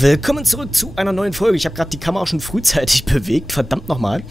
Willkommen zurück zu einer neuen Folge. Ich habe gerade die Kamera schon frühzeitig bewegt, verdammt nochmal.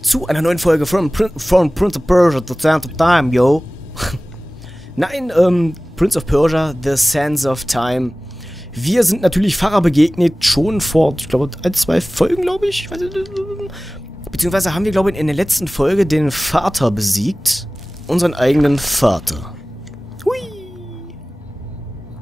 Zu einer neuen Folge von, Prin Prince of Persia, The Sands of Time, yo. Nein, ähm, Prince of Persia, The Sands of Time. Wir sind natürlich Pfarrer begegnet, schon vor, ich glaube, ein, zwei Folgen, glaube ich. Beziehungsweise haben wir, glaube ich, in der letzten Folge den Vater besiegt. Unseren eigenen Vater. Hui.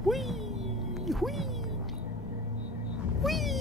Hui. Hui.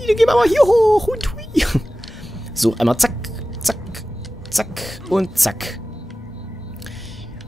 Dann gehen wir mal hier hoch und hui. So, einmal zack, zack, zack und zack.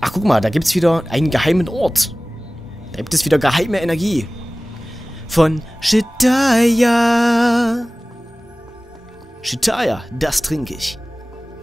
Ach, guck mal, da gibt es wieder einen geheimen Ort. Da gibt es wieder geheime Energie. Von Shitaya. Shitaya, das trinke ich.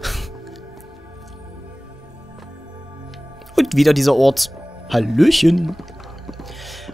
Und wieder dieser Ort. Hallöchen.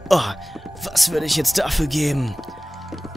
Oh, was würde ich jetzt dafür geben,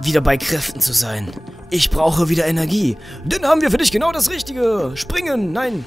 wieder bei Kräften zu sein? Ich brauche wieder Energie. Dann haben wir für dich genau das Richtige. Springen, nein.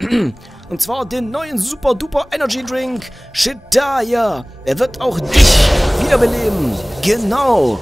Ähm, Und zwar den neuen Super Duper Energy Drink Shitaya. Er wird auch dich wiederbeleben. Genau.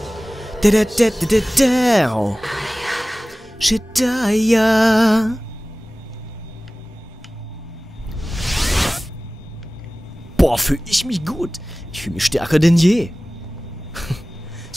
Da da da da da da. Shitaya. Boah, fühle ich mich gut. Ich fühle mich stärker denn je.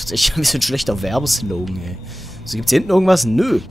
das echt ein bisschen schlechter Werbeslogan, ey. So, gibt's hier hinten irgendwas? Nö.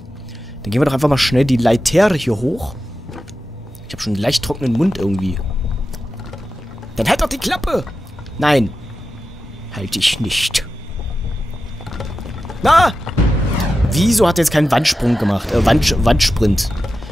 Dann gehen wir doch einfach mal schnell die Leiter hier hoch. Ich habe schon einen leicht trockenen Mund irgendwie. Dann halt doch die Klappe! Nein. Halte ich nicht. Na! Wieso hat er jetzt keinen Wandsprung gemacht? Äh, Wand, Wandsprint.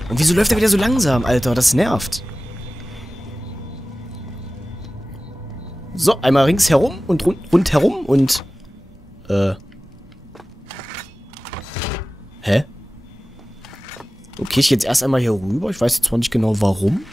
Und wieso läuft er wieder so langsam, Alter? Das nervt. So, einmal ringsherum und rund, rundherum und... Äh... Hä? Okay, ich gehe jetzt erst einmal hier rüber. Ich weiß jetzt zwar nicht genau, warum.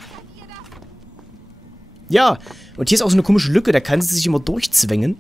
Ja, und hier ist auch so eine komische Lücke. Da kann sie sich immer durchzwängen.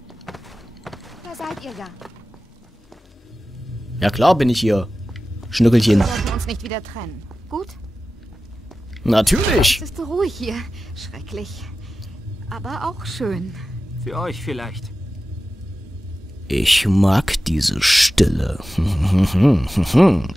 Da seid ihr ja. Ja, klar bin ich hier. Schnückelchen. Wir sollten uns nicht wieder trennen. Gut? Natürlich. Es ist so ruhig hier. Schrecklich. Aber auch schön. Für euch vielleicht. Ich mag diese Stille.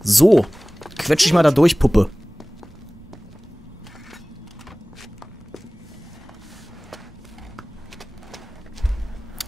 So. Quetsch dich mal da durch, Puppe.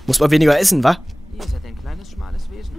Muss mal weniger essen, wa? Ihr seid ein kleines, schmales Wesen.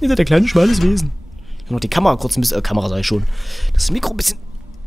Ihr seid ein kleines, schmales Wesen. Ich habe noch die Kamera kurz ein bisschen... Äh, Kamera sei schon. Das Mikro ein bisschen...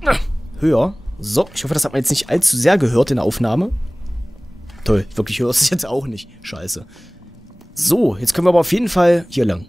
Äh, höher. So, ich hoffe, das hat man jetzt nicht allzu sehr gehört in der Aufnahme. Toll, wirklich hörst du es jetzt auch nicht. Scheiße. So, jetzt können wir aber auf jeden Fall hier lang.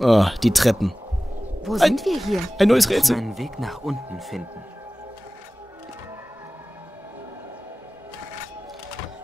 Ah, die Treppen. Wo Ein- sind wir hier? Ein neues Rätsel. meinen Weg nach unten finden.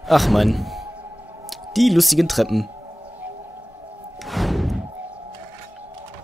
Ach man. Die lustigen Treppen.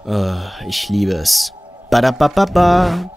Ah, ich liebe es. Badabababa.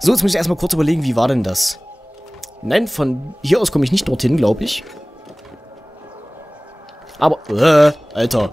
So, jetzt muss ich erstmal kurz überlegen, wie war denn das? Nein, von hier aus komme ich nicht dorthin, glaube ich. Aber, äh, Alter.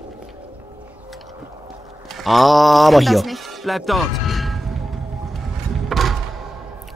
Aber hier. Bleibt dort.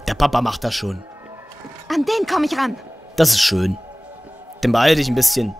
Der Papa macht das schon. An den komme ich ran. Das ist schön. Dann beeil dich ein bisschen.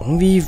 Irgendwie...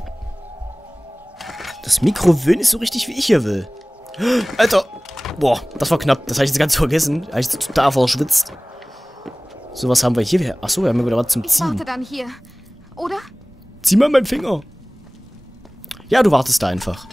Das Mikro will nicht so richtig, wie ich hier will. Alter! Boah, das war knapp. Das habe ich jetzt ganz vergessen. Da habe ich total verschwitzt. So, was haben wir hier? Achso, wir haben wieder was zum Ich Ziehen. warte dann hier. Oder? Zieh mal meinen Finger. Ja, du wartest da einfach.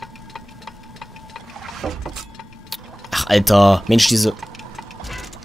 Ach, Alter. Mensch, diese...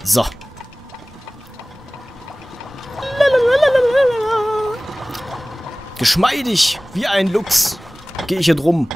So. Geschmeidig, wie ein Luchs, gehe ich hier drum.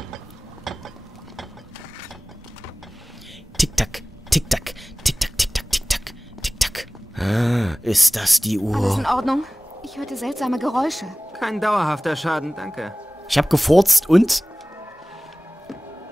Ist das die Alles in Uhr? Ordnung? Ich hörte seltsame Geräusche. Kein dauerhafter Schaden, danke. Ich hab gefurzt und...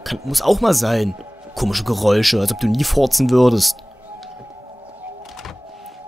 Kann, muss auch mal sein. Komische Geräusche, als ob du nie furzen würdest.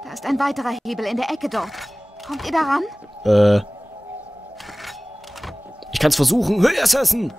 Da ist ein weiterer Hebel in der Ecke dort. Kommt ihr daran? Äh. Ich kann's versuchen. Hey, Assassin!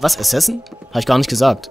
Was, Assassin? Habe ich gar nicht gesagt.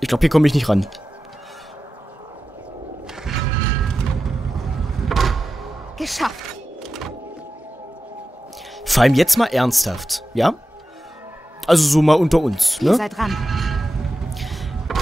Ich glaube, hier komme ich nicht ran. Vor allem jetzt mal ernsthaft, ja? Also so mal unter uns, Ihr ne? seid dran.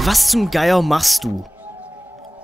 Was zum Geier machst du,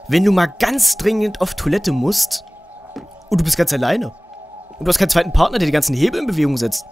wenn du mal ganz dringend auf Toilette musst und du bist ganz alleine? Und du hast keinen zweiten Partner, der die ganzen Hebel in Bewegung setzt.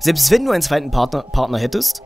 Selbst wenn du einen zweiten Partner, Partner hättest,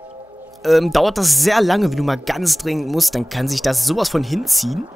ähm, dauert das sehr lange, wenn du mal ganz dringend musst, dann kann sich das sowas von hinziehen,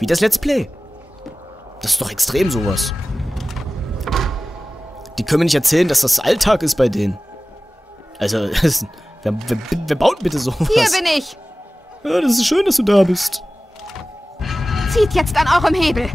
wie das Let's Play. Das ist doch extrem sowas. Die können mir nicht erzählen, dass das Alltag ist bei denen. Also, das, wer, wer, wer baut bitte sowas? Hier bin ich. Ja, das ist schön, dass du da bist. Zieht jetzt an eurem Hebel.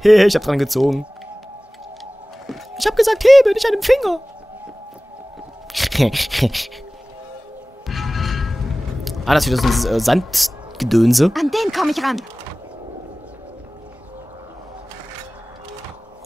Hey, ich hab dran gezogen. Ich hab gesagt Hebel, nicht an dem Finger. ah, das ist wieder so ein äh, Sandgedönse. An den komme ich ran.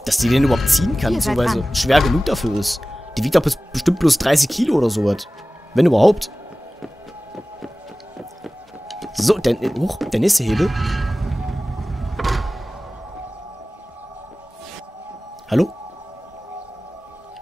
Dass die den überhaupt ziehen kann, beziehungsweise schwer genug dafür ist. Die wiegt doch bestimmt bloß 30 Kilo oder sowas. Wenn überhaupt. So, der, huch, der nächste Hebel. Hallo?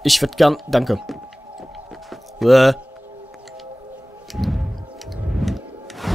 Ich würde gern... Danke. Äh.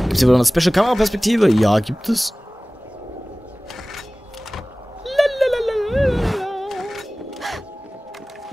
Gibt es hier wieder eine Special-Kameraperspektive? Ja, gibt es.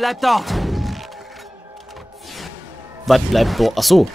Bleib dort! Was bleibt dort? Ach so.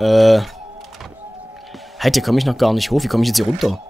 Äh. Halt, hier komme ich noch gar nicht hoch. Wie komme ich jetzt hier runter?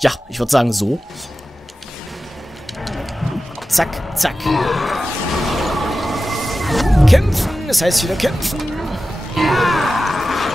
Ja, ich würde sagen so. Zack, zack. Kämpfen, das heißt wieder kämpfen.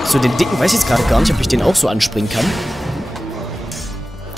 So, den dicken weiß ich jetzt gerade gar nicht, ob ich den auch so anspringen kann.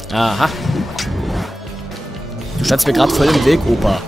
Aha. Standst mir gerade voll im Weg, Opa.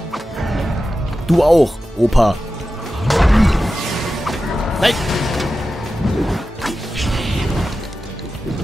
Du auch, Opa. Nein.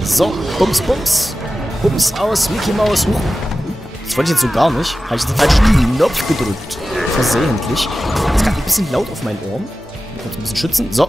So, Bums, Bums. Bums aus, Mickey Maus. Huch. Das wollte ich jetzt so gar nicht. Habe ich den falschen Knopf gedrückt. Versehentlich. Ist gerade ein bisschen laut auf meinen Ohren. Ich muss ein bisschen schützen. So.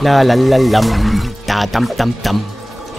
La la la lam. Da dam dam dam.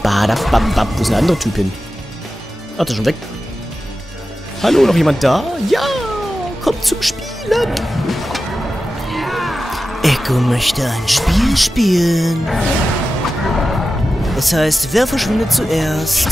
Ba da bam bam. Wo ist ein anderer Typ hin? Ach, der ist schon weg. Hallo, noch jemand da? Ja, kommt zum Spielen. Echo möchte ein Spiel spielen. Das heißt, wer verschwindet zuerst?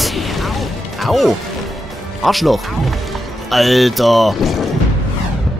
Au. Arschloch. Alter.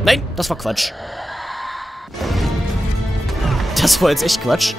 Nein, das war Quatsch. Das war jetzt echt Quatsch.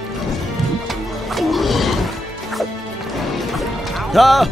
Ja.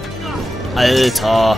Alter.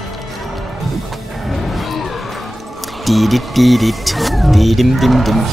Die, die, die, die, die, dim, dim, dim.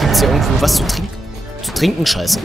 Gibt's hier irgendwo was zu trinken? Zu trinken, scheiße.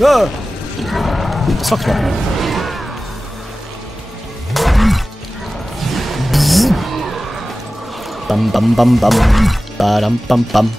Ja. Das war knapp. Bam, bam, bam, bam. Badam, bam, bam.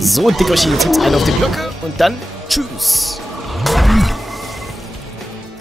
So, Dickerchen, jetzt gibt's einen auf die Glocke und dann tschüss.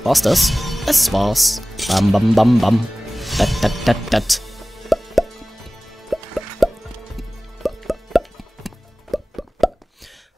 War's das? es war's. Bam, bam, bam, bam. Dat, dat, dat, dat.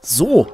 So.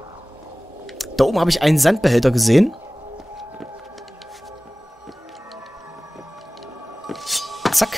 Da oben habe ich einen Sandbehälter gesehen. Zack.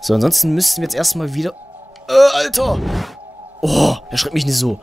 So, ansonsten müssten wir jetzt erstmal wieder... Äh, Alter! Oh, erschreckt mich nicht so.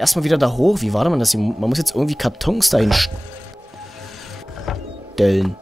Erstmal wieder da hoch. Wie war denn man das? Man muss jetzt irgendwie Kartons dahin stellen.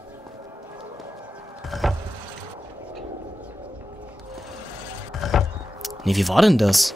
Nee, wie war denn das?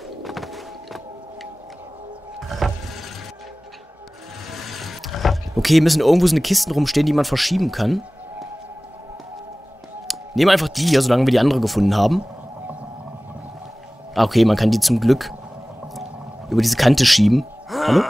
Okay, müssen irgendwo so eine Kisten rumstehen, die man verschieben kann. Nehmen einfach die hier, solange wir die andere gefunden haben. Ah, okay, man kann die zum Glück über diese Kante schieben. Hallo?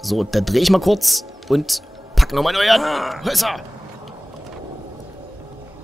So, da drehe ich mal kurz und pack nochmal neu an. Hösser.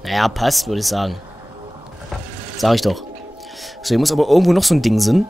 Naja, passt, würde ich sagen. Sag ich doch. So, hier muss aber irgendwo noch so ein Ding sein.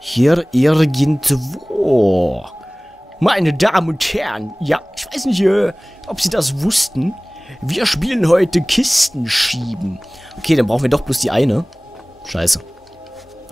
Hier irgendwo. Meine Damen und Herren, ja, ich weiß nicht, äh, ob Sie das wussten, Wir spielen heute Kisten schieben. Okay, dann brauchen wir doch bloß die eine. Scheiße.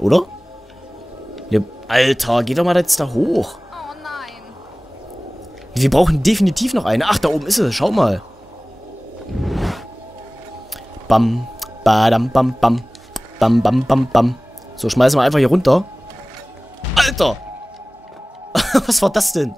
Oder? Ja, Alter, geh doch mal jetzt da hoch. Oh nein. Wir brauchen definitiv noch eine. Ach, da oben ist es. Schau mal. Bam, badam, bam, bam. Bam, bam, bam, bam. So, schmeißen wir einfach hier runter. Alter! Was war das denn?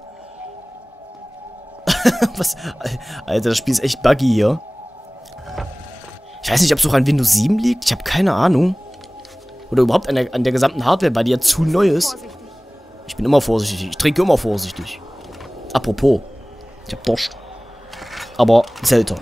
Was? Alter, das Spiel ist echt buggy hier. Ich weiß nicht, ob es auch an Windows 7 liegt. Ich habe keine Ahnung. Oder überhaupt an der, an der gesamten Hardware, weil die ja zu neu ist. Ich bin immer vorsichtig. Ich trinke immer vorsichtig. Apropos. Ich hab Durst. Aber selten.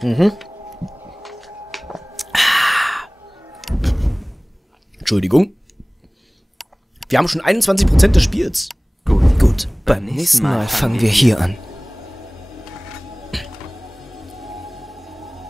Mhm. Entschuldigung. Wir haben schon 21% des Spiels. Gut. Gut, beim nächsten Mal fangen wir hier an.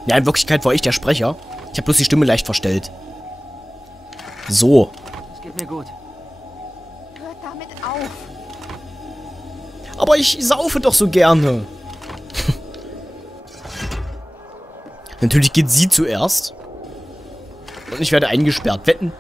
Ja, in Wirklichkeit war ich der Sprecher. Ich habe bloß die Stimme leicht verstellt. So. Es geht mir gut. Hört damit auf. Aber ich saufe doch so gerne. Natürlich geht sie zuerst. Und ich werde eingesperrt. Wetten?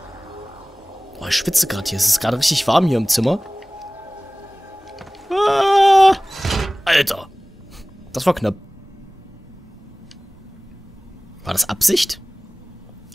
Oh, ich schwitze gerade hier. Es ist gerade richtig warm hier im Zimmer. Ah, Alter. Das war knapp. War das Absicht?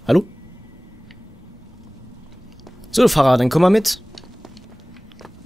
Hallo? So, Fahrer, dann komm mal mit.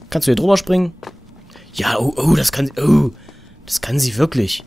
Kannst du hier drüber springen? Ja, oh, oh, das kann sie. Oh, das kann sie wirklich.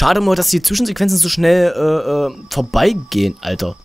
Schade nur, dass die Zwischensequenzen so schnell äh, äh, vorbeigehen, Alter.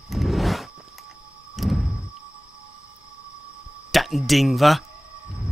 Das ein Ding, wa?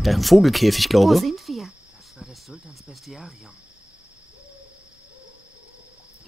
Der Vogelkäfig, Wo glaube. sind wir? Das war des Sultans Bestiarium.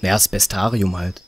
Ja, das Bestarium halt.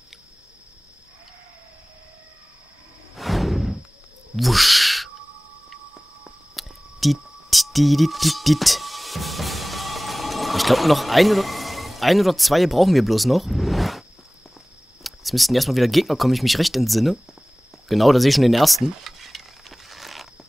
Wusch. Dit, dit, dit, dit, dit. Ich glaube, noch ein oder, ein oder zwei brauchen wir bloß noch. Jetzt müssten erstmal wieder Gegner kommen, ich mich recht entsinne. Genau, da sehe ich schon den ersten.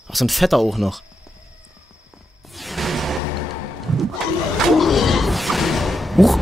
Ach, so ein fetter auch noch. Huch.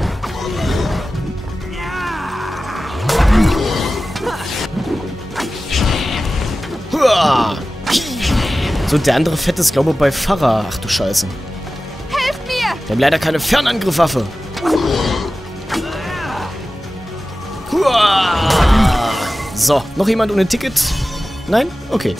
Huah. So, der andere Fett ist, glaube ich, bei Farah. Ach du Scheiße. Helft mir! Wir haben leider keine Fernangriffwaffe. So, noch jemand ohne Ticket? Nein? Okay.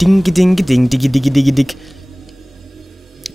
Ding, ding, ding, ding, ding, ding, ding.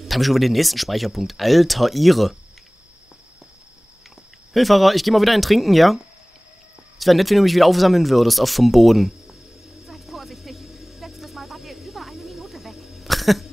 Da haben wir schon wieder den nächsten Speicherpunkt. Alter, ihre. Hey, Fahrer, ich gehe mal wieder ein Trinken, ja? Es wäre nett, wenn du mich wieder aufsammeln würdest, auch vom Boden. Seid vorsichtig. Letztes Mal wart ihr über eine Minute weg.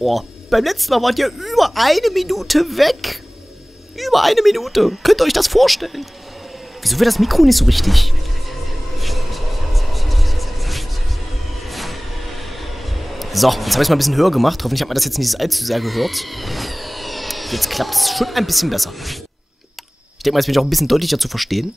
Oh, beim letzten Mal wart ihr über eine Minute weg. Über eine Minute. Könnt ihr euch das vorstellen? Wieso wird das Mikro nicht so richtig? So, jetzt habe ich es mal ein bisschen höher gemacht. Hoffentlich hat man das jetzt nicht allzu sehr gehört. Jetzt klappt es schon ein bisschen besser. Ich denke mal, jetzt bin ich auch ein bisschen deutlicher zu verstehen.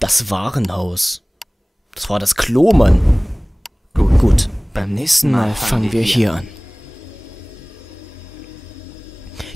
Das Warenhaus. Das war das Klo, Mann. Gut. Gut, beim nächsten Mal fangen wir hier an.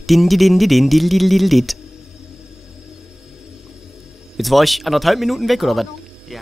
Din, di, din, di, din, di, di, di, di, di. Jetzt war ich anderthalb Minuten weg, oder was? Ja.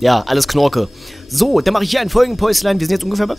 Ja, alles Knorke. So, dann mache ich hier ein Folgenpäuslein. Wir sind jetzt ungefähr bei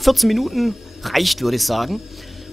14 Minuten. Reicht, würde ich sagen.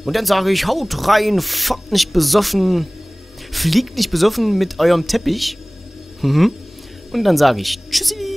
Und dann sage ich, haut rein, fahrt nicht besoffen, fliegt nicht besoffen mit eurem Teppich. Mhm. Und dann sage ich, tschüssi.